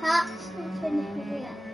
Parks open here.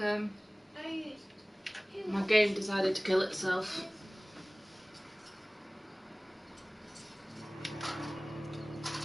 Welcome. My game decided to kill itself.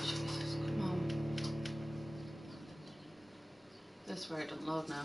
Jesus, come on. That's where it doesn't load now.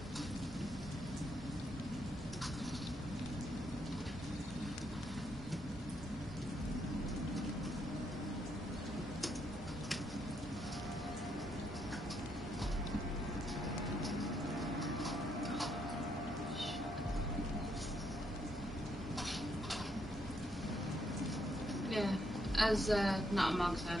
As uh, not a mog said.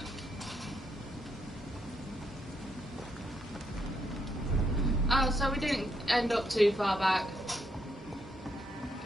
Oh, so we didn't end up too far back.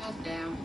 God damn.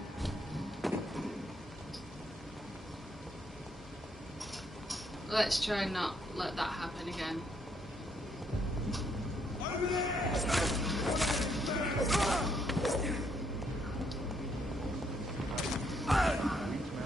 Let's try and not let that happen again.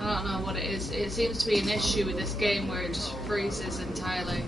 I don't know what it is. It seems to be an issue with this game where it just freezes entirely.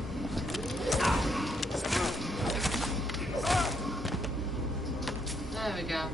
There we go.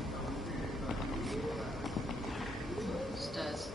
Stairs.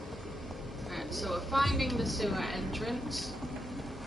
Right, so we're finding the sewer entrance.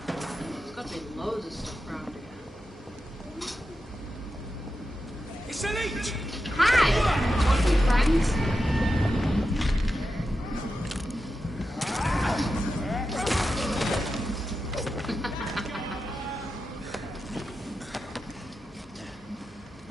There's got to be loads of stuff around here. It's elite! Hi! What's your friends?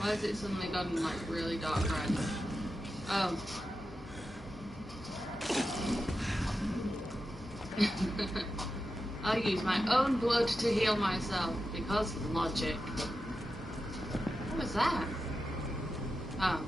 Why gotten like really dark red? Oh. I'll use my own blood to heal myself because logic. What was that? Oh.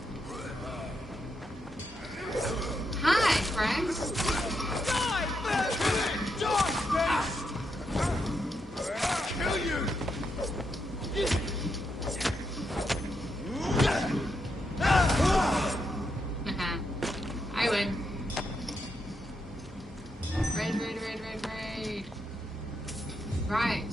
Hi, friends.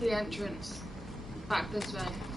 The entrance. Back this way.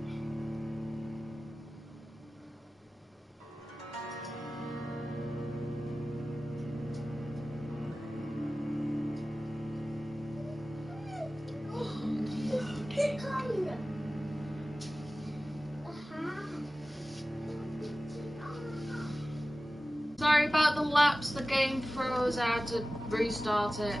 To restart it.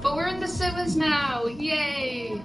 But we're in the sewers now, yay!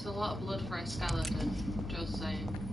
It's a lot of blood for a skeleton, just saying.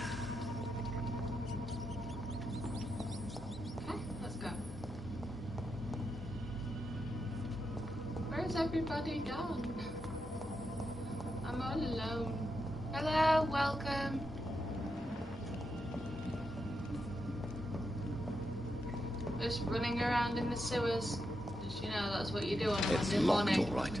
Sewers. Just, you know, that's what you do on a It's Monday locked, morning. all right.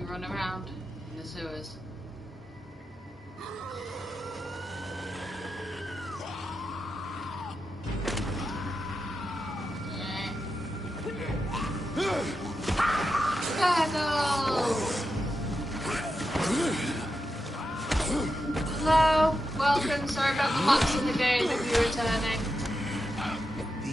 You run around in the sewers.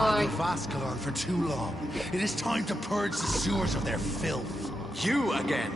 Escaped Beastie the wrath Boy. of Ascalon for too long. It is time to purge the sewers of their filth. You again.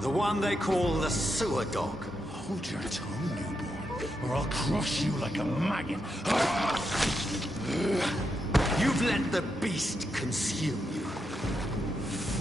The one they call the sewer dog. Hold your tongue, newborn, or I'll crush you like a maggot. You've let the beast consume you.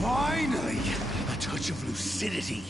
Finally, a touch of lucidity.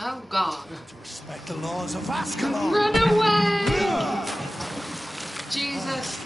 Oh god. To respect the laws of Ascalon. Run away! Jesus.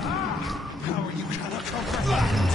Power you cannot comprehend.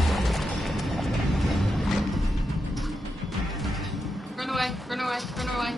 Run away, run away, run away.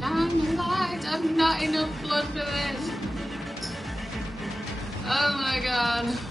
Shine a light, I'm not enough blood for this. Oh my god.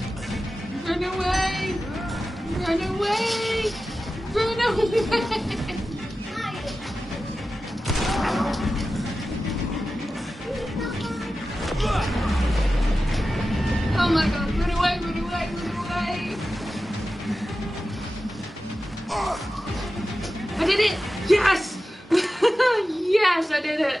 Did it!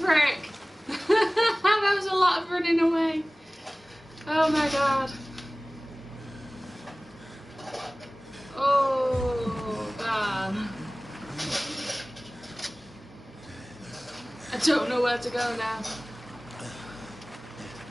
Frick! that was a lot of running away. Oh my god. Oh god. I don't know where to go now.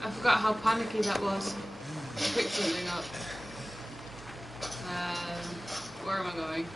I forgot how panicky that was. I picked something up. Um, where am I going?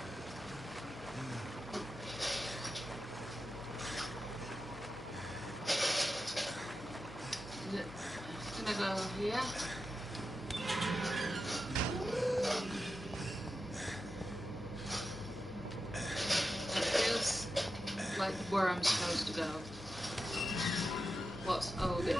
Is it go here? It feels like where I'm supposed to go. What's over here?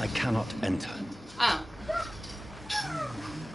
I cannot enter. Oh.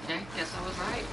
Okay, guess I was right.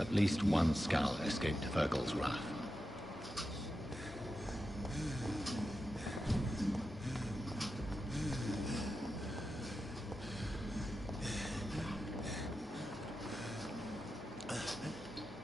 At least one skull escaped Virgil's wrath.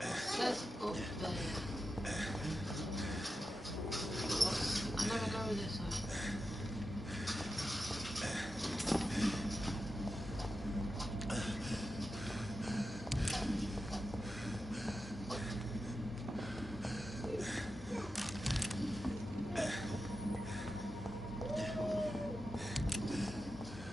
says up there. What's, I never go this way.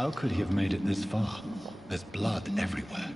How could he have made it this far? There's blood everywhere.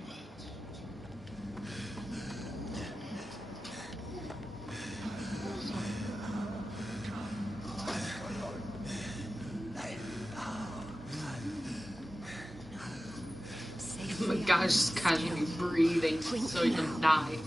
The guy's just casually breathing so he can die.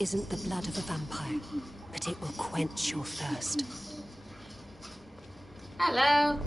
Isn't the blood of a vampire, but it will quench your thirst. Hello.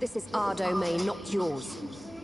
This is our domain, not yours.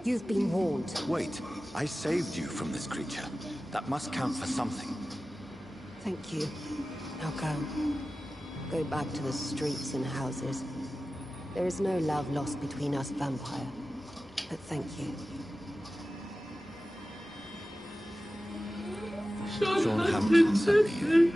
You've been warned. Wait, I saved you from this creature. That must count for something. Thank you. Now go. Go back to the streets and houses. There is no love lost between us, vampire. But thank you. Sean Hampton sent me here.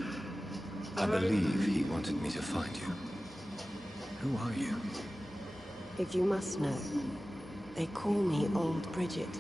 I believe he wanted me to find you. Who are you? If you must know, they call me Old Bridget.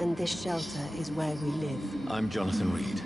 And this shelter is where we live. I'm Jonathan Reed.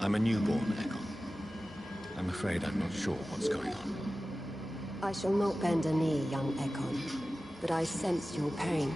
I'm a newborn Ekon. I'm afraid I'm not sure what's going on. I shall not bend a knee, young Ekon, but I sense your pain.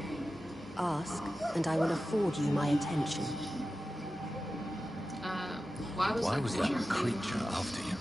Ask, and I will afford you my attention. Uh, why was Why that was that creature? creature after you?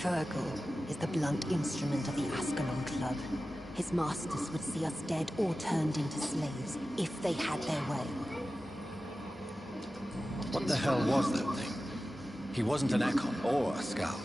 Fergal is the blunt instrument of the Ascalon Club. His masters would see us dead or turned into slaves if they had their way. What the hell was that thing? He wasn't an Ekon or a Skal.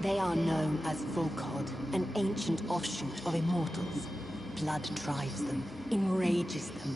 They are known as Vulkod, an ancient offshoot of immortals. Blood drives them, enrages them.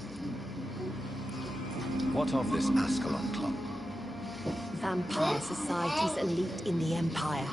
What of this Ascalon Club? Vampire society's elite in the Empire.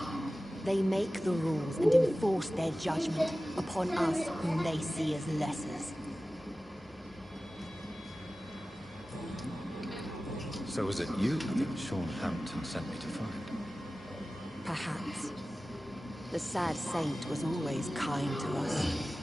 They make the rules and enforce their judgment upon us whom they see as lessers. So was it you that Sean Hampton sent me to find? Perhaps. The sad saint was always kind to us.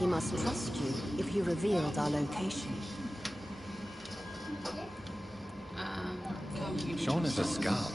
He must trust you if he revealed our location. Um, Sean is a Skal.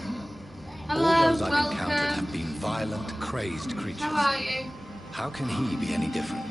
All those I've encountered have been violent, crazed creatures. How are you? How can he be any different?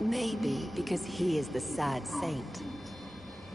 Maybe because he is the sad saint.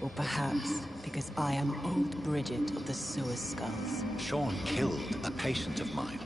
Or perhaps because I am old Bridget of the Sewer Skals. Sean killed a patient of mine.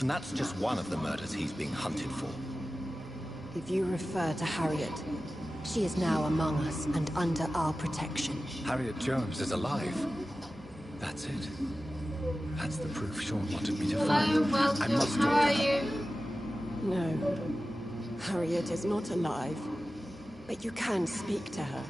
And that's just one of the murders he's being hunted for. If you refer to Harriet, she is now among us and under our protection. Harriet Jones is alive. That's it. That's the proof Sean wanted me to Hello, find. I welcome. must How talk are to you? No, Harriet is not alive, but you can speak to her.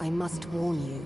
I must warn you,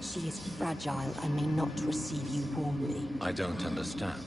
she is fragile and may not receive you warmly. I don't understand.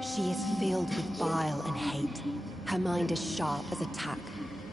She is filled with bile and hate. Her mind is sharp as a tack,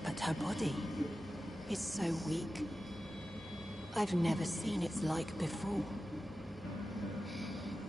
but her body is so weak. I've never seen its like before.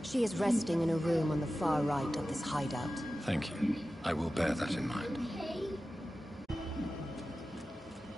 She is resting in a room on the far right of this hideout. Thank you. I will bear that in mind.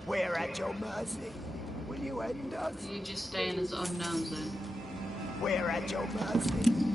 We're at your mercy. Will you end us? You just staying as unknowns then. We're at your mercy.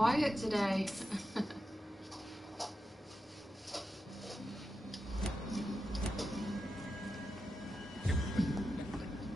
Quiet today.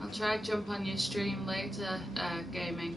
I'll try to jump on your stream later, uh, gaming.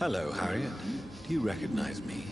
Hello, Harriet. Do you recognize me?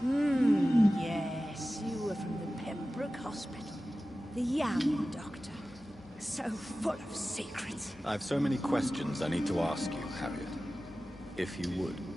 Hmm, yes, you were from the Pembroke Hospital. The young doctor. So full of secrets. I have so many questions I need to ask you, Harriet. If you would.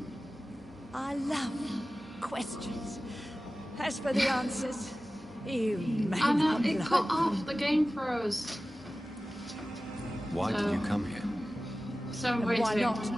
I love questions. As for the answers, you may I know, it cut off, the game froze. Why did Oh. you come here? So I'm waiting. Why not?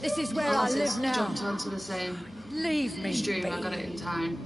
This is where I Unless it's live now. jumped onto the same Leave me stream, be. I got it in time.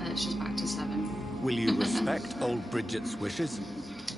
And it's just back to seven. Will you respect old Bridget's wishes?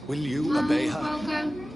Will you obey her? Welcome.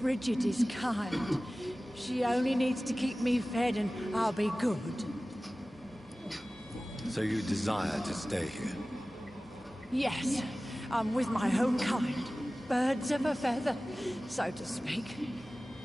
Bridget is kind. She only needs to keep me fed and I'll be good. So you desire to stay here? Yes, I'm with my own kind. Birds of a feather, so to speak.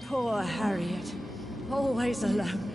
Poor Harriet. Always alone.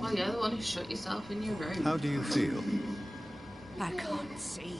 Well, you're the one who shut yourself in your room. How do you feel? I can't see.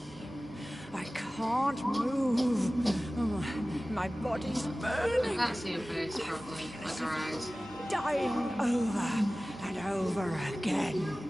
I can't move. Oh, my body's burning. I burning. can't see your face properly, like your eyes. Dying over and over again.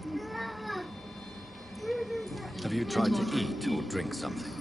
Have you tried to eat or drink something?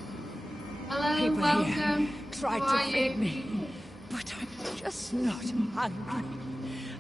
Hello, People welcome. here tried How to are feed you? me, but I'm just not hungry.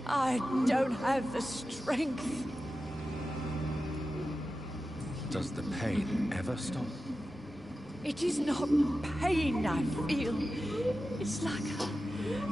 I don't have the strength. Does the pain ever stop? It is not pain I feel. It's like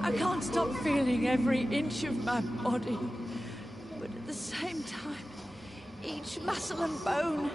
I can't stop feeling every inch of my body. But at the same time, each muscle and bone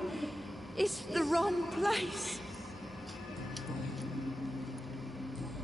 is the wrong place.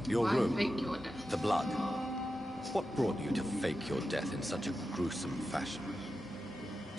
Your room, fake your death? the blood. What brought you to fake your death in such a gruesome fashion?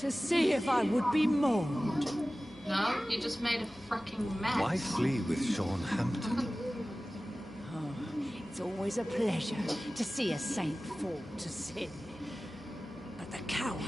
to see if I would be mourned. No, you just made a freaking mess. Why flee with Sean Hampton? Oh, it's always a pleasure to see a saint fall to sin. But the coward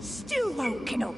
still won't kill.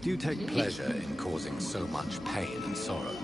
Do you take pleasure in causing so much pain and sorrow?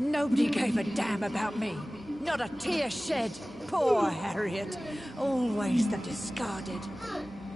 Nobody gave a damn about me. Not a tear shed. Poor Harriet. Always the discarded.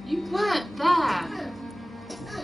You weren't there.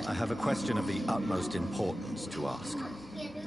I have a question of the utmost importance to ask.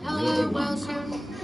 Hello, welcome.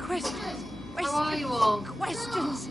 Questions. How are you all? Questions.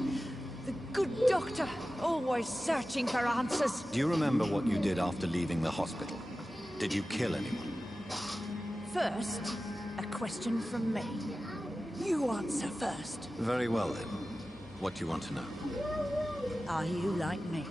The good doctor, always searching for answers. Do you remember what you did after leaving the hospital? Did you kill anyone? First, a question from me. You answer first. Very well then. What do you want to know? Are you like me?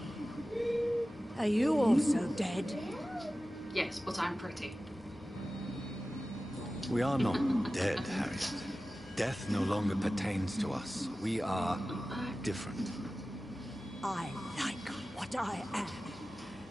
Are you also dead? Yes, but I'm pretty. We are not dead, Harriet. Death no longer pertains to us. We are different. I like what I am.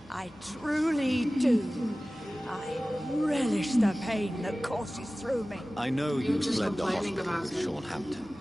I truly do. I relish the pain that courses through me. I know You're you fled the hospital with. Sean Hampton.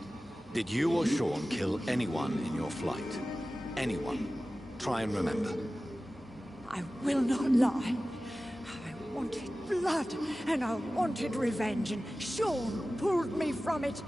Did you or Sean kill anyone in your flight? Anyone? Try and remember. I will not lie. Blood and I wanted revenge, and Sean pulled me from it,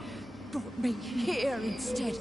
brought me here instead.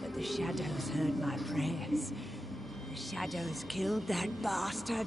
But the shadows heard my prayers. The shadows killed that bastard.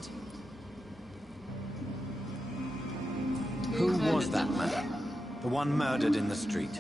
Who was that man? The one murdered in the street?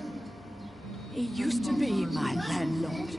He used to be my landlord.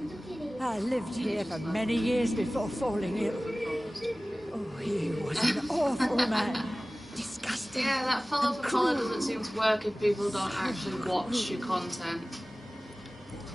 I lived here for many years before falling ill. Oh, he was an awful man. Disgusting. Yeah, that follow and for follow doesn't seem to work if people don't actually watch your content.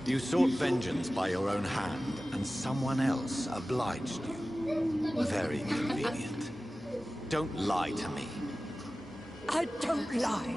You sought vengeance by your own hand, and someone else obliged you. Very convenient. Don't lie to me. I don't lie.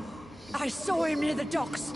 I saw him near the docks.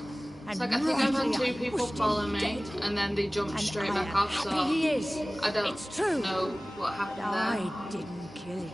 And It's like I think I've had rightly two I people wished him follow me, dead. and then they jumped And straight I back am off. happy So he is. I don't It's true. know what happened I there. didn't kill him.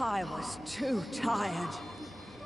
I was too tired.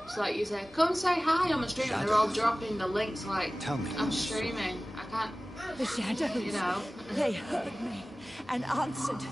It's like you say, come say hi on my stream, and they're all dropping the links like, Tell me. I'm streaming. I can't, The shadows, you know. they heard me and answered.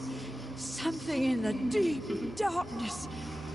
Something in the deep darkness.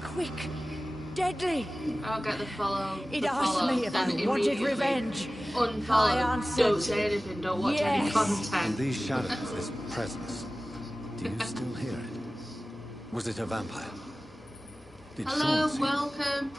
Quick, deadly. I'll get the follow. It the asked follow, me if I then wanted immediately revenge. Unfollow. I answered. Don't say anything. Don't watch any Yes. And content. these shadows, this presence, do you still hear it? Was it a vampire? Did Hello, Sean see it? welcome.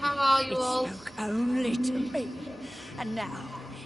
How are you It all? spoke only to me. And now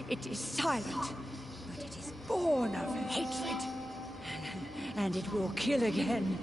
it is silent. But it is born of hatred. And it will kill again.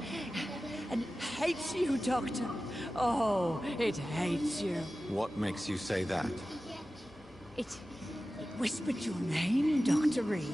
And hates you, Doctor. Oh, it hates you. What makes you say that? It, it whispered your name, Dr. Reed.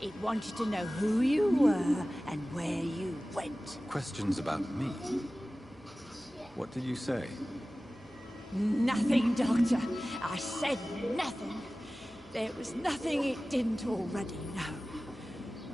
It wanted to know who you were and where you went. Questions about me? What did you say? Nothing, Doctor. I said nothing. There was nothing it didn't already know.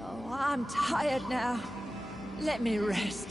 Oh, I'm tired now. Let me rest.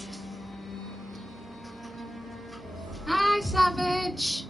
Hi, Savage.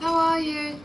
How are you?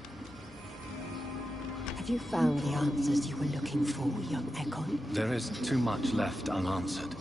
Have you found the answers you were looking for, young Ekon? There is too much left unanswered.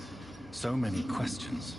So many questions.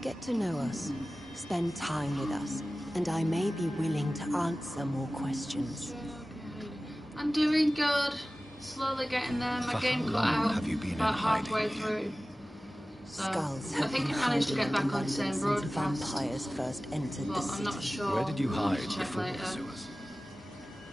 Get to know us. Spend time with us. And I may be willing to answer more questions. I'm doing good. Slowly getting there. My For game how cut out have you been in about hiding? halfway through. So, Skals I think been I managed to get back on the same London since broadcast. vampires first entered But the I'm city. not sure. Where did you hide before later. the sewers?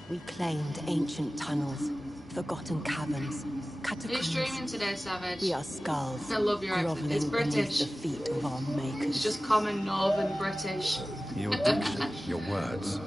We claimed ancient tunnels, forgotten caverns, Are you catacombs. streaming today, Savage? We are skals, I love your accent. It's beneath British. the feet of our makers. It's just common northern British. Your diction, your words.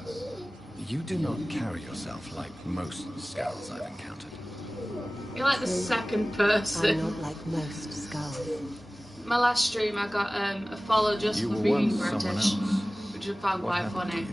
You do not carry yourself like most skals I've encountered. You're like the second person. I'm person. not like most skals. My last stream, I got um, a follow just You for being British, which I found What quite funny.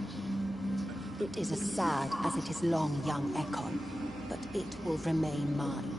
It is as sad as it is long, young Ekon, but it will remain mine.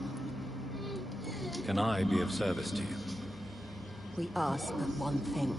Can I be of service to you? We ask but one thing.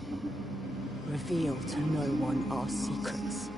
Reveal to no one our secrets.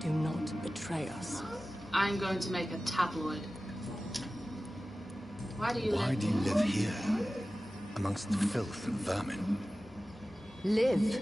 Do not betray us. I'm going to make a tabloid. Why do you Why live? do you live here? Amongst the filth and vermin? Live.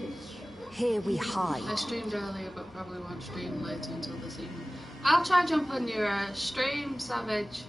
Here we hide. I streamed earlier, but probably won't stream later until this evening. I'll try jump on your uh, stream, Savage.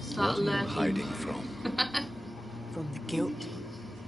Start What are you lurking. hiding from? From the guilt,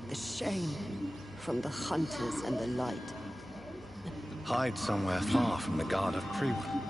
the shame, from the hunters and the light. Hide somewhere far from the guard of Priwen.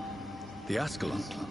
The Ascalon Club.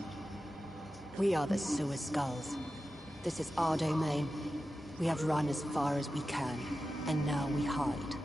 We are the sewer skals. This is our domain. We have run as far as we can, and now we hide.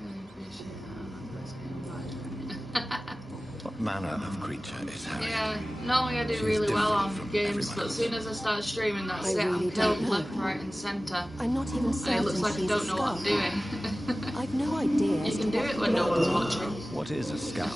Really appreciate that. I'm not pressing obliged. What manner of creature is Harry? Yeah, normally I do She's really well on games, but as soon as I start streaming, that's I it. I'm really killed don't know. left, right, and centre. I'm not even And it looks like I don't know what I'm doing. I've no idea. you can do it when no one's watching. What is a skal,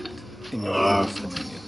in your uh, honest opinion?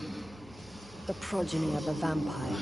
The progeny of a vampire,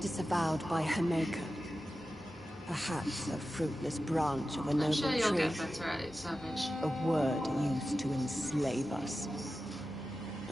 disavowed by her maker. Perhaps a fruitless branch of a I'm noble sure you'll tree. get better at it, Savage. A word used to enslave us.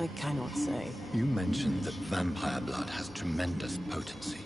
I cannot say. You mentioned that vampire blood has tremendous potency.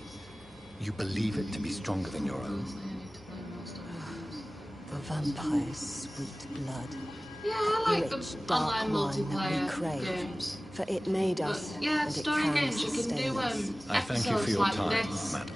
You believe it to be stronger than your own. Honestly, I need to play more stuff like this. The vampire's sweet blood. Yeah, I like Rich, the dark online wine that we multiplayer crave. games. For it made But us. yeah, story games, you can do um, I thank you for episodes your like time, this. madam.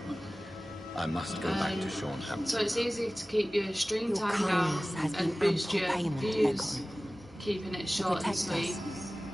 I must go back to Um, Shornham. So it's easy to keep your stream Your time down and boost your views, keeping it short and sweet. us,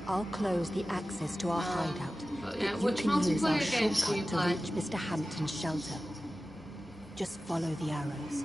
I'll close the access to our Um, hideout. but yeah, you can use our multiplayer you shortcut to play? reach Mr. Hampton's shelter. Just follow the arrows.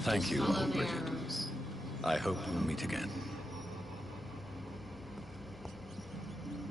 Thank you, Follow Bridget. arrows. I hope we'll meet again.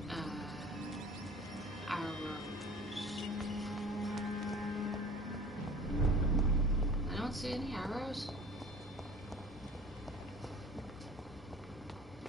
Uh, arrows. I don't see any arrows.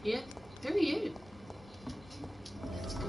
Yeah, who are you? Let's go.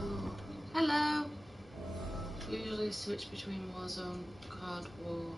Hello. Usually switch between Warzone, Cold War,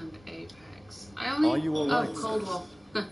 and Apex. I only Are you all oh right, Cold sir? War.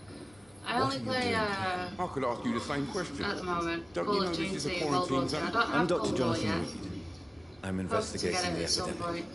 I What only play doing uh, I could ask you the same question. at the moment Don't Call you of know this is a Duty, World War II. I zone? don't I'm have Dr. Cold War Jonathan yet. Reed. I'm investigating the epidemic.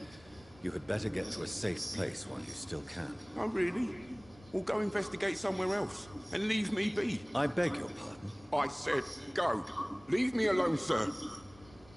You had better get to a safe place while you still can. Oh, really? Well, go investigate somewhere else and leave me be. I beg your pardon. I said go. Leave me alone, sir.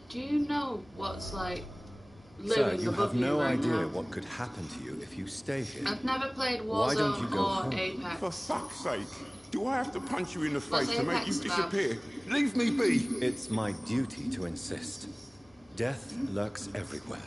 Do you know what's like Sir, living you above have no you right idea now? what could happen to you if you stay here. I've never played Why don't you Warzone go or home? Apex. For fuck's sake. Do I have to punch you in the What's face to make you Apex about? disappear? Leave me be. It's my duty to insist. Death lurks everywhere.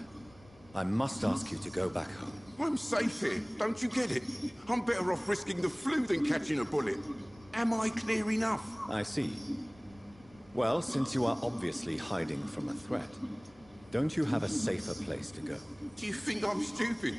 I must ask you to go back home. I'm safe here. Don't you get it? I'm better off risking the flu than catching a bullet. Am I clear enough? I see. Well, since you are obviously hiding from a threat, don't you have a safer place to go? Do you think I'm stupid?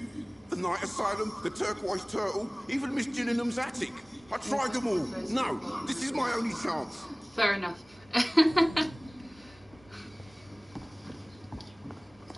The Night Asylum, the Turquoise Turtle, even Miss Gillingham's attic. I tried them all. No, this is my only chance. Fair enough.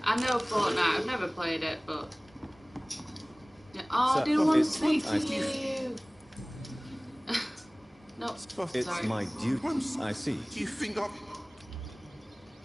I know Fortnite. I've never played it, but. Yeah. Oh, I Sir, do want to it's- speak to I- you. no, It's sorry. my duty. I see. Do you think I'm...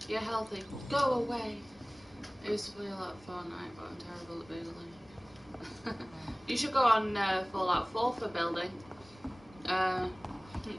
You're healthy. Go away. I used to play a lot of Fortnite, but I'm terrible at building. you should go on uh, Fallout 4 for building. Uh,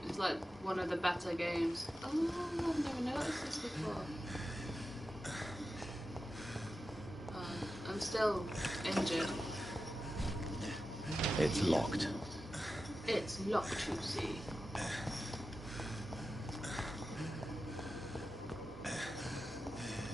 it's like one of the better games. Oh, I've never noticed this before. Uh, I'm still injured. It's locked. It's locked, you see.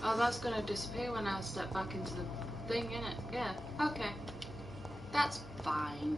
Oh, that's gonna disappear when I step back into the thing, innit? Yeah, okay. That's fine.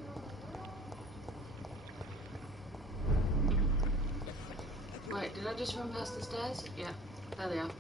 Wait, did I just run past the stairs? Yeah, there they are.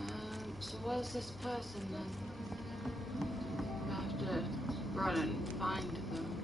Um, so where's this person then? I have to run and find them.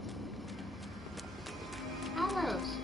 Arrows!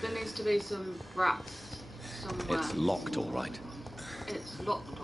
There needs to be some rats somewhere. It's locked, all right. It's locked,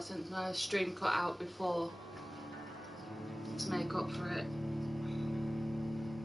since my stream cut out before to make up for it.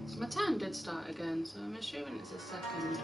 So my time did start again, so I'm assuming it's a second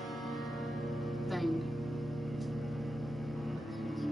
thing.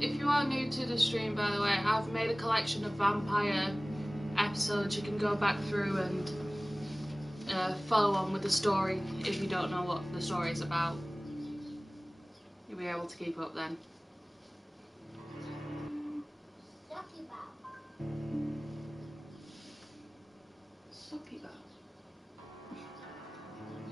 If you are new to the stream, by the way, I've made a collection of vampire episodes you can go back through and uh, follow on with the story if you don't know what the story is about. You'll be able to keep up then. Soppy Bow.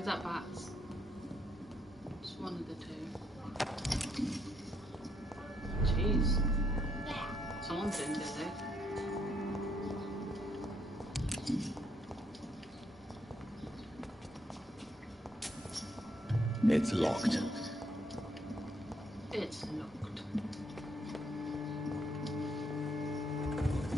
Is that bats? Just one of the two. Jeez. Someone's busy. It's locked.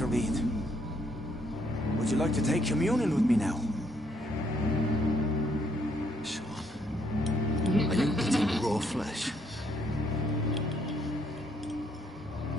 Dr. Reid. Would you like to take communion with me now? Sean, are you eating raw flesh?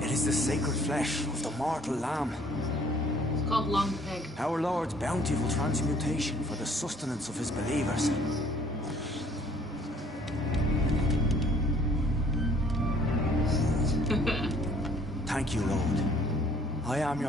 It is the sacred flesh of the mortal lamb, It's called Long Pig. our Lord's bountiful transmutation for the sustenance of his believers.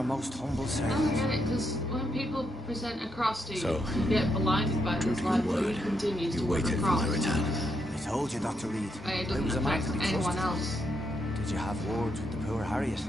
I your most humble servant. I don't get it, because when people present a cross to you, So, you get blinded by this light, but word, he continues you to waited for my return. I told you, Dr. Reid. And it I doesn't was a man affect to be anyone trusted. else. Did you have words with the poor Harriet?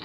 Uh,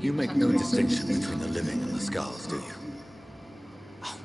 You make no distinction between the living and the skals, do you?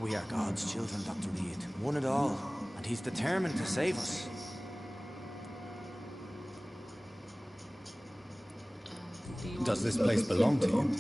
We are God's children, Dr. Reid. One and all. And he's determined to save us. do you want Does this place belong to you?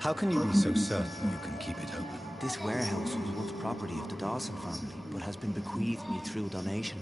How can you be so certain you can keep it open? This warehouse was once property of the Dawson family, but has been bequeathed me through donation.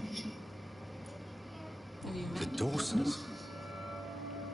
The Dawsons?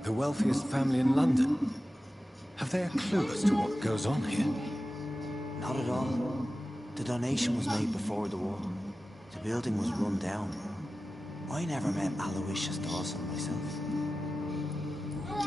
The wealthiest family in London? Have they a clue as to what goes on here? Not at all. The donation was made before the war. The building was run down. I never met Aloysius Dawson myself.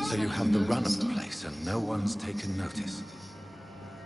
So you have the run of the place and no one's taken notice.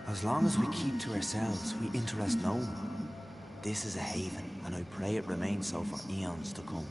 As long as we keep to ourselves, we interest no one. This is a haven, and I pray it remains so for eons to come.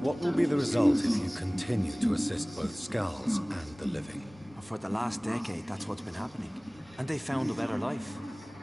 What will be the result if you continue to assist both skals and the living? For the last decade, that's what's been happening. And they found a better life.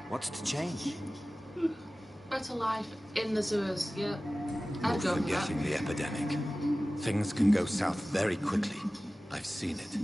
What's to change? better life in the sewers? Yeah, You're I'd go for that. forgetting the epidemic. Things can go south very quickly. I've seen it.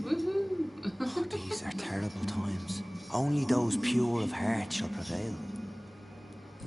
Oh, these are terrible times. Only those pure of heart shall prevail.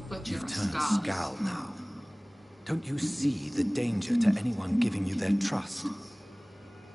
but you're You've turned scar. Skal now. Don't you see the danger to anyone giving you their trust?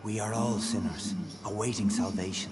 We are all sinners, awaiting salvation.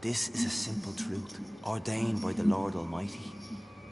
This is a simple truth, ordained by the Lord Almighty.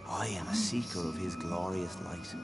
I am a seeker of his glorious light.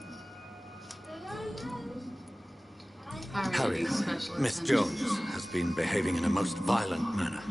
Harry, Harry, needs special Miss. Jones has been behaving in a most violent manner.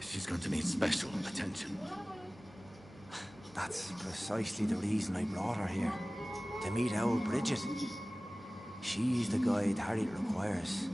She's going to need special attention. That's precisely the reason I brought her here. To meet our Bridget. She's the guide Harriet requires.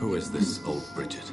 Who is this old Bridget?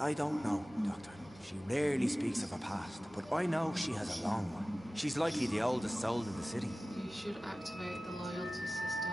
I don't know, Doctor. She rarely speaks of her past, but I know she has a long one. She's likely the oldest soul in the city should activate the loyalty system.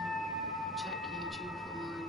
Check YouTube for more.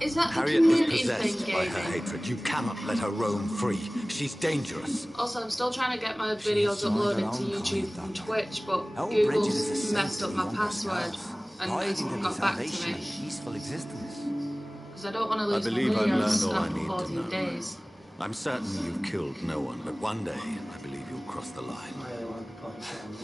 Is that Harriet the community was possessed thing, by her hatred. You cannot let her roam free. She's dangerous. Also, I'm still trying to get my videos uploaded to YouTube and Twitch, but Google's messed up my password and hasn't got back to me. Because I don't want to lose I believe my videos I've learned all after 14 days. I'm certain you've killed no one, but one day I believe you'll cross the line.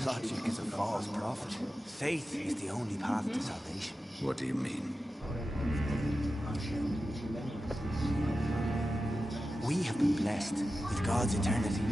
Logic is a false prophet. Faith is the only path to salvation. What do you mean? We have been blessed with God's eternity.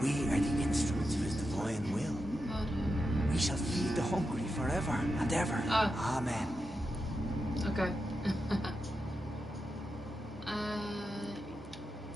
We are the instruments of His divine will. We shall feed the hungry forever and ever. Ah. Amen. Okay.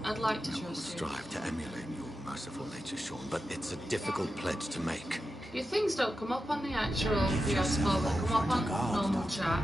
I'd like to I will trust you. strive to emulate your merciful nature, Sean, but it's a difficult pledge to make. Your things don't come up on the actual Give PS4, they come up on God, normal chat.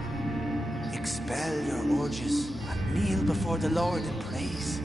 Expel your urges and kneel before the Lord in praise.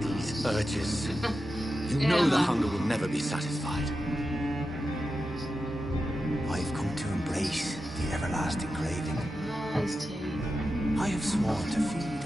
These urges. You Yeah, know the hunger will never be satisfied. I've come to embrace the everlasting craving. Nice. I have sworn to feed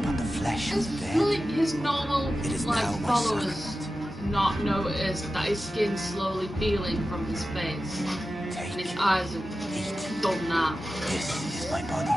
only upon the flesh His, of the dead. like, his normal It is like now my followers not notice that his skin's slowly peeling from his face Take, and his eyes have eat. done that. This is my body.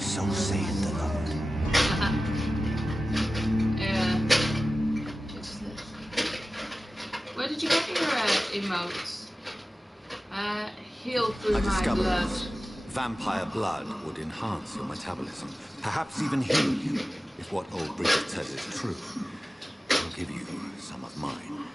So saith the Lord. yeah. Just this. Where did you get your uh, emotes? Uh, heal through I my discovered blood. vampire blood would enhance your metabolism, perhaps even heal you, if what old Bridget says is true. I'll give you some of mine.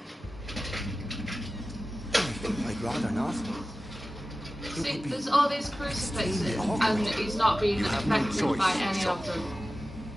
I'd rather not. See, would there's all these crucifixes, and he's not being You have no affected by any of them.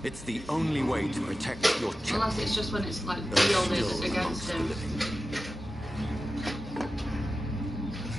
It's the only way to protect your children. Unless it's just when it's like They're wielded still against him.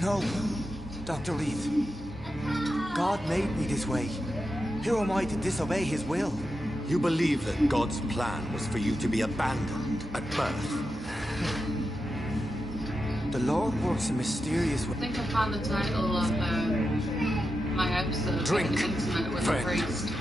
No, Dr. Reid. God made me this way. Who am I to disobey his will? You believe that God's plan was for you to be abandoned at birth. The Lord works in mysterious I think I found the title of uh, my episode. Drink, Intimate with friend. a priest.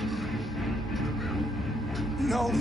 No,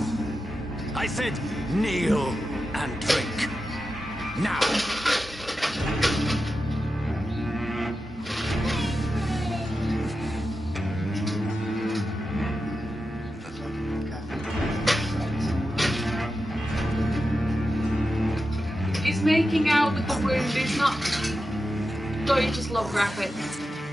I said kneel and drink. Now!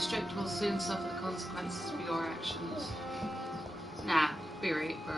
District will soon suffer the consequences for your actions. Nah, be right, bro.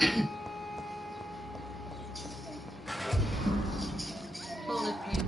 Folded paper.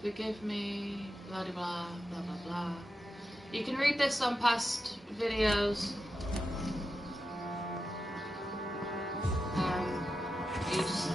Forgive me, blah blah blah blah blah blah. You can read this on past videos. Um,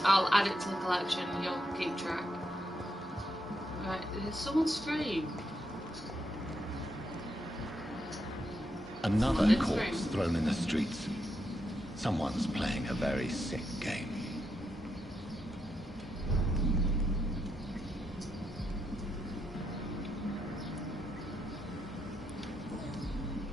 I'll add it to the collection. You'll keep track. Right, someone scream? Another corpse thrown in the streets. Someone's playing a very sick game.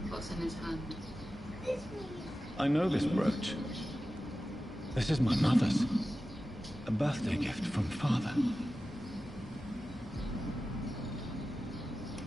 What's in his hand? I know this brooch. This is my mother's. A birthday gift from father.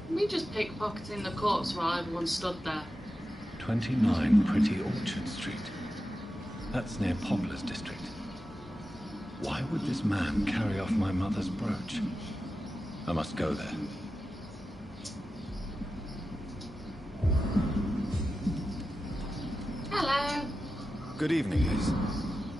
We just pickpocketing the corpse while everyone stood there. 29 Pretty Orchard Street. That's near Poplars District. Why would this man carry off my mother's brooch? I must go there. Hello. Good evening, Liz.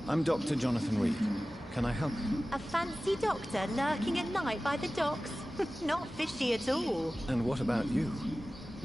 I'm Dr. Jonathan Reid. Can I help you? A fancy doctor lurking at night by the docks? Not fishy at all. And what about you?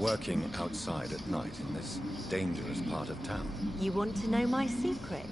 Working outside at night in this dangerous part of town. You want to know my secret?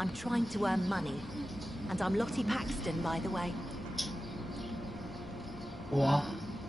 I'm trying to earn money. And I'm Lottie Paxton, by the way. What?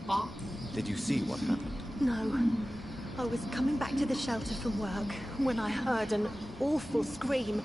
What? Did you see what happened? No. I was coming back to the shelter from work when I heard an awful scream,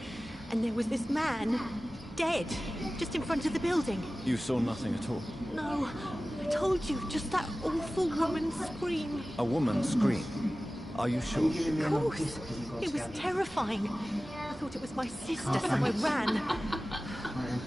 and there was this man, dead, just in front of the building. You saw nothing at all. No, I told you, just that awful woman's scream. A woman's scream. Are you sure? Of course. It was terrifying. I thought it was my sister, so I ran.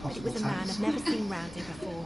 But it was a man I've never seen round here before.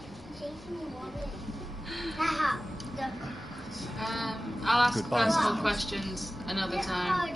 Um, I'll ask Goodbye. personal questions another time.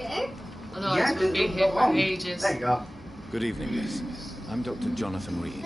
Otherwise, Yeah, we'll be here for ages. There you go. Good evening, miss. I'm Dr. Jonathan Reid.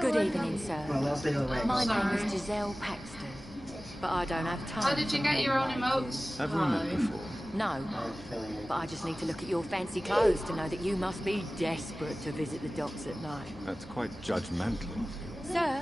Good evening, sir. Well, that's the other way. My Sorry. name is Giselle Paxton, but I don't have time. How did you get your own that. emotes? Have we met before? No, but I just need to look at your fancy clothes to know that you must be desperate to visit the docks at night. That's quite judgmental. Sir,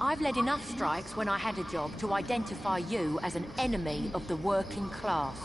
I've led enough strikes when I had a job to identify you as an enemy of the working class.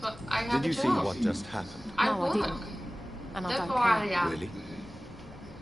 But I have Did you a see what just happened? I No, I didn't. And I don't Therefore, I care. am. Really?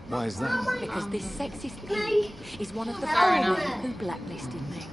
Why is that? Because this sexist pig is one of the Fair four men who blacklisted me.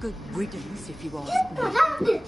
Good riddance, if you ask me.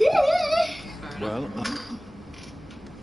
Well, uh,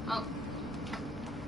Oh.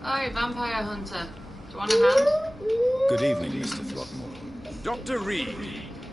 Hi, vampire hunter. Do you want a hand? good evening, Mr. Throckmorton. Dr. Reid,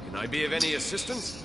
can I be of any assistance?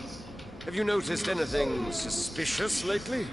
Have you noticed anything suspicious lately?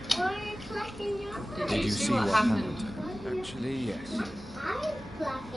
Did you see what happened? Actually, yes.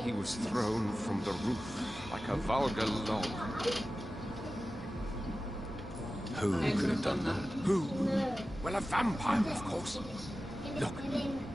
He was thrown from the roof like a vulgar log. Who could have done that? Who? Well, a vampire, of course. Look,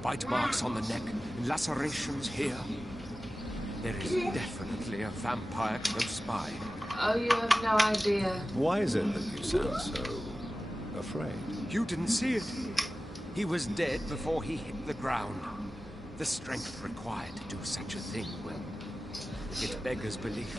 bite marks on the neck, lacerations here. There is definitely a vampire close by. Oh, you have no idea. Why is it that you sound so afraid? You didn't see it. He was dead before he hit the ground. The strength required to do such a thing, well, it beggars belief.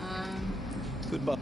Um, Goodbye.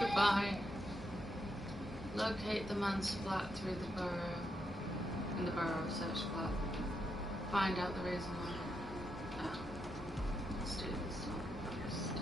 goodbye. Locate the man's flat through the burrow. In the burrow, search flat. Find out the reason why. Oh. Let's do this one first.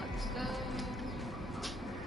Let's go.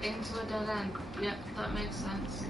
Into a dead end. Yep, that makes sense.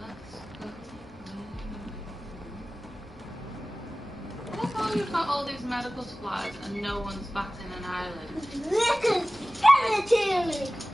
Let's go. I love how you've got all these medical supplies and no one's batting an eyelid.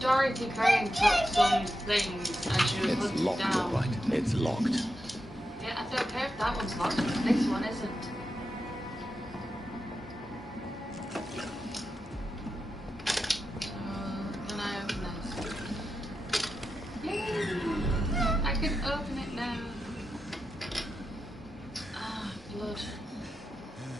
Dorothy Crane took some things and she was It's locked, down. right. It's locked. Yeah, I don't care if that one's locked. This one isn't.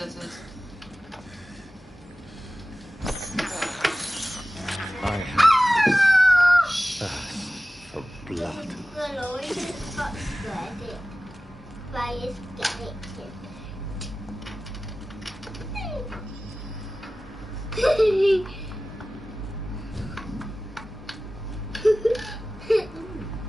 As grim as this is. I have this thirst for blood. By his skeleton.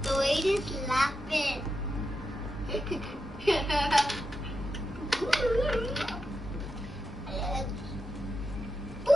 Lloyd is laughing. Keep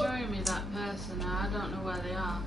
showing me that person now. I don't know where they are.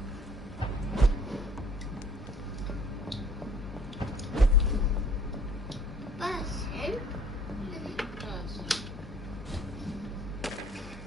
Person, Person.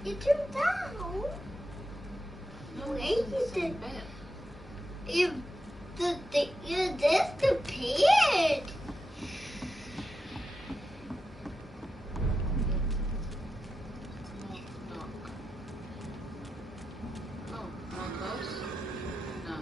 you turned down. No, Wait, it's in the you same did- bit. You, the, the, you disappeared. More dock. Oh, more close? No.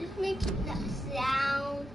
Just making that sound.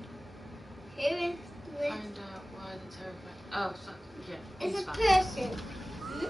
Here is the, Find out why the terrified. Oh, so, yeah. it's he's a fine. person.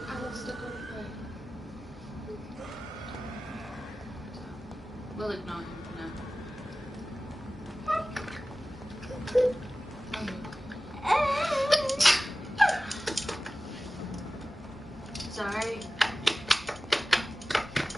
I'm stuck on the plane. We'll ignore him for now. Sorry.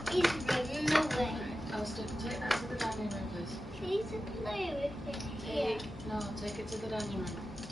He's running away. Oh, stick, take that to the dining room, please. Please play with it here. Take, no, take it to the dining room.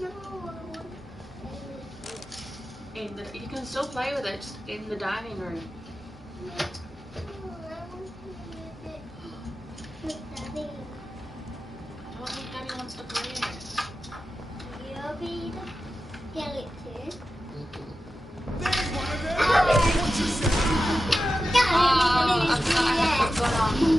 No, I want to In the, you can still play with it, just in the dining room. I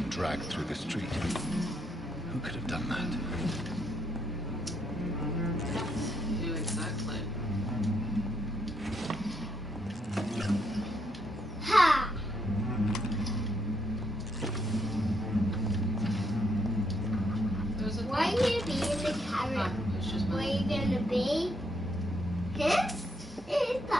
and dragged through the street.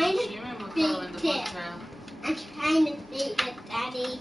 The blood tip. trail. I'm trying to see it, Daddy.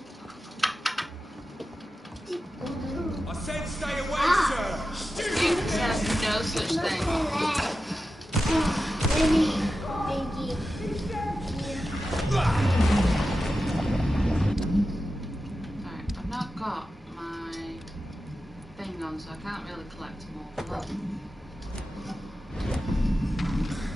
I said stay away, Ah. sir! There's no such thing. Oh, Winnie, Pinky. Alright, I've not got my thing on, so I can't really collect more blood.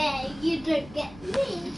Hey, you don't get me.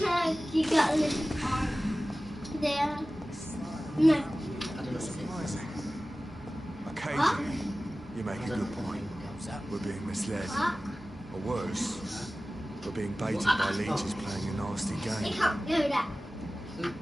No, you got this arm there. No. Occasionally, you make a good point. We're being misled. What? Or worse, we're being baited by leeches playing a nasty You game. can't go that. Let's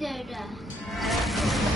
go there.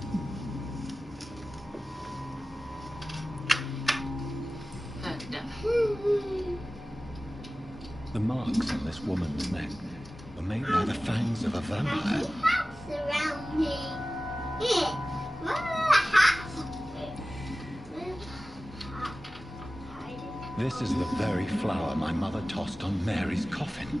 Mary's coffin.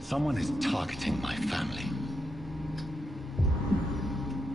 Someone is targeting my family.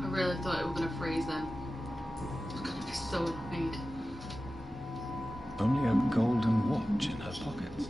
I really thought it was gonna freeze then. I was gonna be so annoyed. Only a golden watch in her pockets.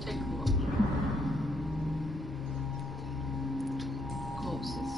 Take a look. Corpses.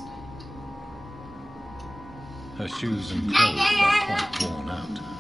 Her shoes and clothes are quite worn out.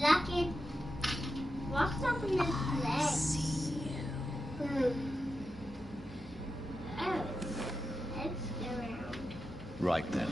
Lucky. What's up in his leg? Hmm. Oh, let's go around. Right then.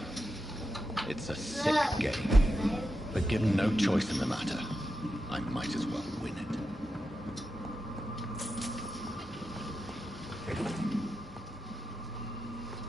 It's a sick game. But given no choice in the matter, I might as well win it.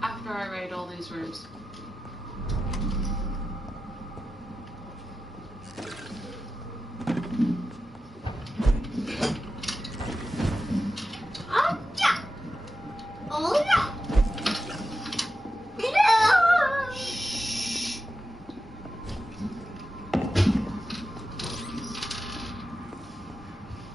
After I raid all these rooms.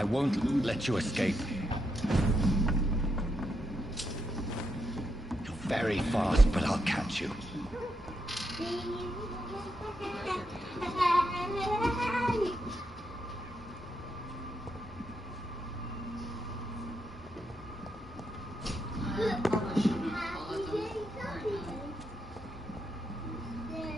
I won't let you escape. You're very fast, but I'll catch you.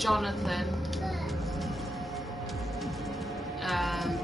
Jonathan. Um,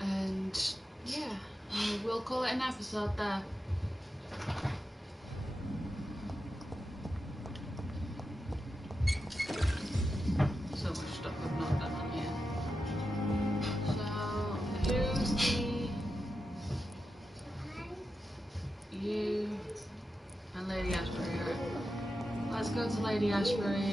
and yeah, we'll call it an episode there.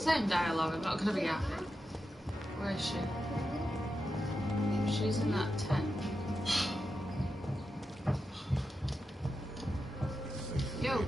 It's the same dialogue. I'm not gonna be happy. Where is she? She's in that tent. Yo.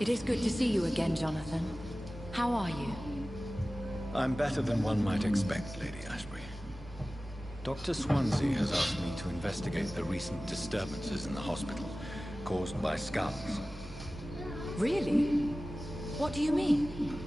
It is good to see you again, Jonathan. How are you? I'm better than one might expect, Lady Ashbury. Dr. Swansea has asked me to investigate the recent disturbances in the hospital caused by skals. Really? What do you mean?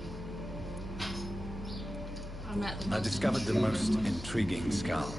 I met the I discovered the most intriguing skal.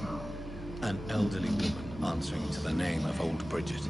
An elderly woman answering to the name of Old Bridget.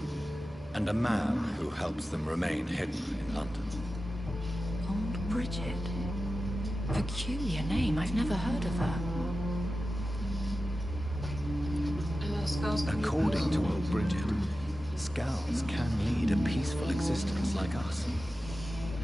And a man who helps them remain hidden in London. Old Bridget. Peculiar name. I've never heard of her. skals can be According to Old Bridget, skals can lead a peaceful existence like us.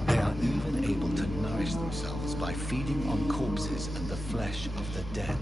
They are even able to nourish themselves by feeding on corpses and the flesh of the dead.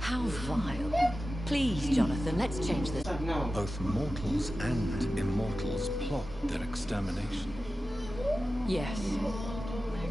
How vile. Please, Jonathan, let's change this. Both mortals and immortals plot their extermination. Yes.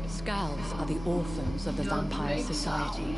Skals are the orphans of the Vampire Society.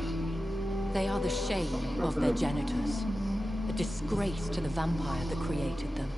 They are the shame of their genitors. A disgrace to the vampire that created them.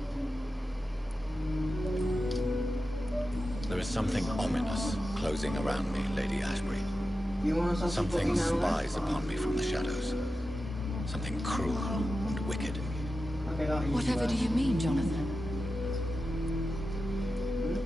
There is something ominous closing around me, Lady Ashbury. Something spies upon me from the shadows. Something cruel and wicked. Whatever do you mean, Jonathan? Hmm?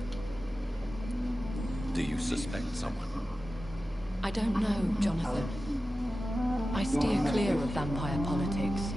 Do you suspect someone? I don't know, Jonathan. I steer clear of vampire politics,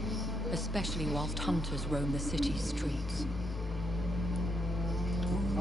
especially whilst hunters roam the city streets.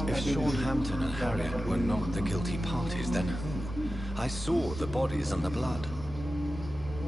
If Sean Hampton and Harriet were not the guilty parties, then who? I saw the bodies and the blood.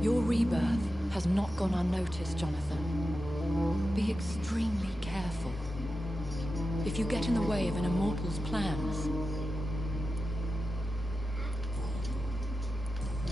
Your rebirth has not gone unnoticed, Jonathan. Be extremely careful. If you get in the way of an immortal's plans,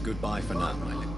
Goodbye for now, my lady.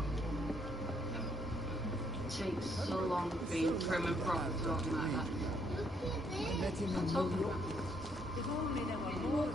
It takes so long being prim and proper talking like that. What's up? Uh,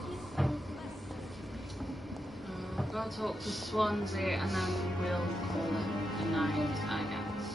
go talk to Swansea and then we'll call it a night, I guess.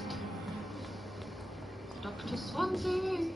Dr. Swansea!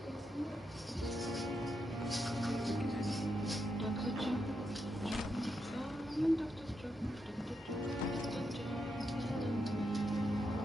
Dr.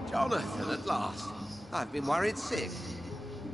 Jonathan, at last. I've been worried sick.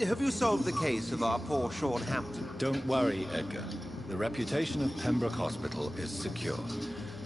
Have you solved the case of our poor Sean Hampton? Don't worry, Edgar. The reputation of Pembroke Hospital is secure.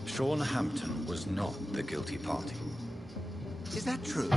Sean Hampton was not the guilty party. Is that true?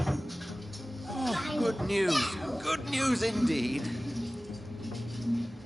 Oh, good news. Good news indeed.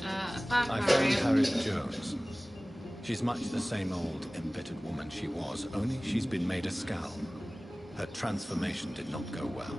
Uh, I found Harriet Jones. She's much the same old, embittered woman she was, only she's been made a skal. Her transformation did not go well.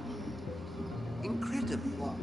Incredible.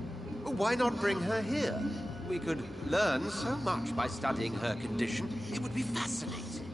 Why not bring her here? We could learn so much by studying her condition. It would be fascinating.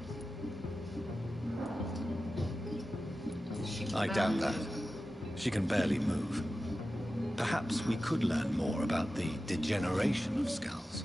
I doubt that. She can barely move. Perhaps we could learn more about the degeneration of skals.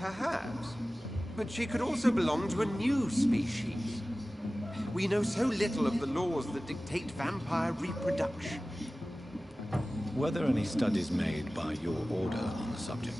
Perhaps. But she could also belong to a new species. We know so little of the laws that dictate vampire reproduction. Were there any studies made by your order on the subject?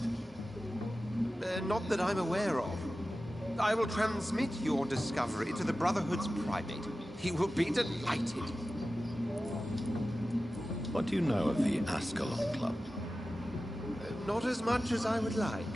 Uh, not that I'm aware of. I will transmit your discovery to the Brotherhood's primate. He will be delighted. What do you know of the Ascalon Club? Uh, not as much as I would like.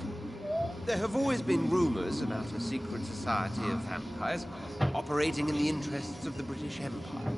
There have always been rumors about a secret society of vampires operating in the interests of the British Empire.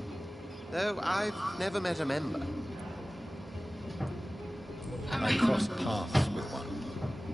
Though I've never met a member. I crossed paths with one.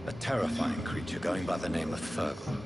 A terrifying creature going by the name of Fergal.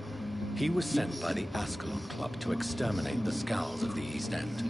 He was sent by the Ascalon Club to exterminate the Skals of the East End.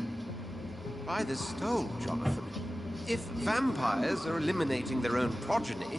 By the stole, Jonathan. If vampires are eliminating their own progeny,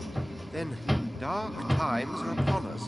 then dark times are upon us.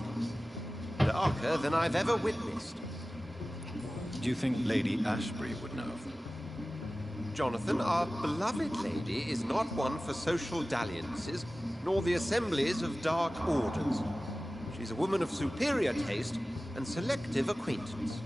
Darker than I've ever witnessed. Do you think Lady Ashbury would know? Jonathan, our beloved lady is not one for social dalliances, nor the assemblies of dark orders. She's a woman of superior taste and selective acquaintance.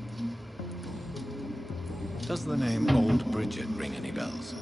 Does the name Old Bridget ring any bells?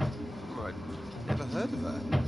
I've never heard of her.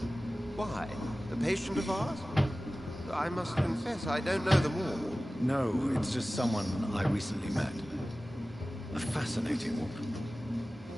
Why? A patient of ours? I must confess, I don't know them all. No, it's just someone I recently met. A fascinating woman.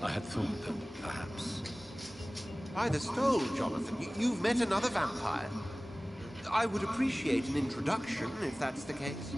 I had thought that perhaps. By the stole, Jonathan, you- you've met another vampire. I would appreciate an introduction, if that's the case.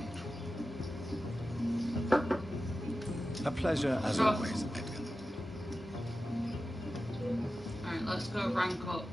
A pleasure as Sure. always, Edgar. Alright, let's go rank up.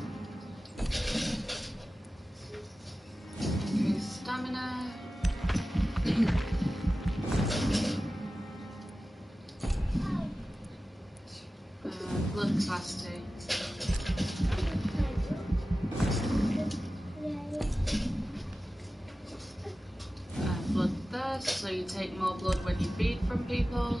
You take more blood when you feed from people.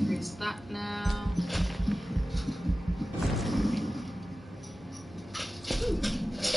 Increase that now.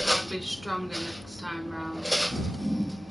I'll be stronger next time round.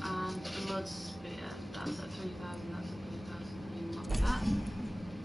And blood spear, that's at 3000, that's at 3000. We unlock that.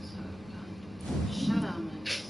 So can do shadow mist.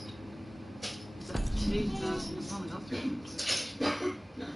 Is that 2000? I've only got 300. Uh,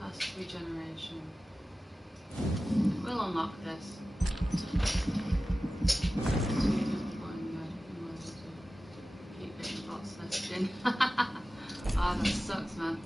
that's regeneration. We'll unlock this. Keep getting bots listed. Ah, that sucks, man.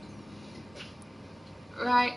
Right,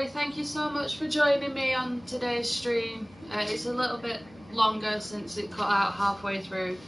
everybody, thank you so much for joining me on today's stream. Uh, it's a little bit longer since it cut out halfway through.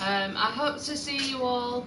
Um, I hope to see you all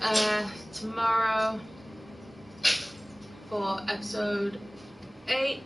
uh, tomorrow for episode 8.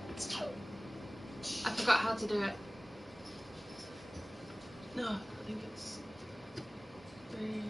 I forgot how to do it. No, I think it's read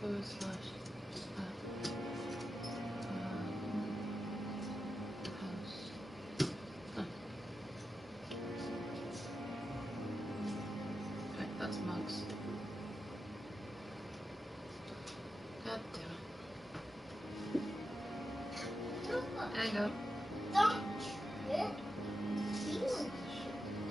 forward slash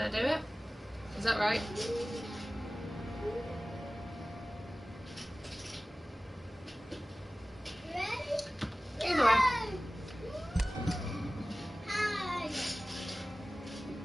Did I do it? Is that right? Either way.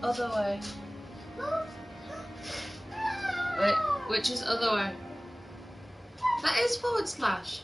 Other way. Wait, which is other way? That is forward slash.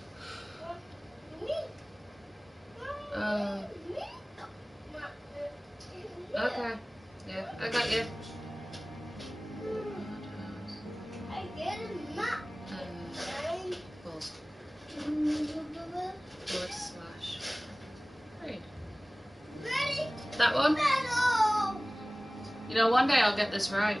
Right.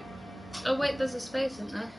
Oh wait, there's a space, isn't there?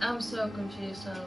I'm so confused. Oh.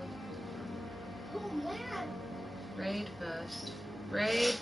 Raid first. Raid.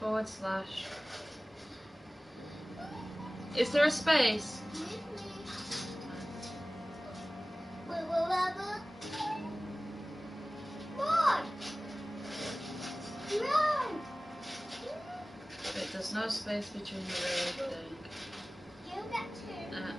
Forward slash. Is there a space? Space between the raid thing. You get two. Uh,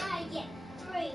I get three.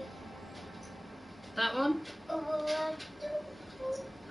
that one?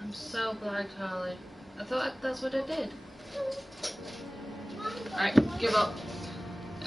I'm so blanked, Harley. I thought that's what I did. Alright, give up.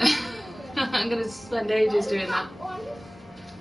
I'm gonna spend ages doing that.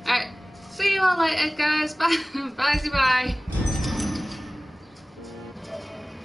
Alright, see you all later, guys. Bye. bye, bye.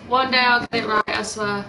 One day I'll get it right, I swear.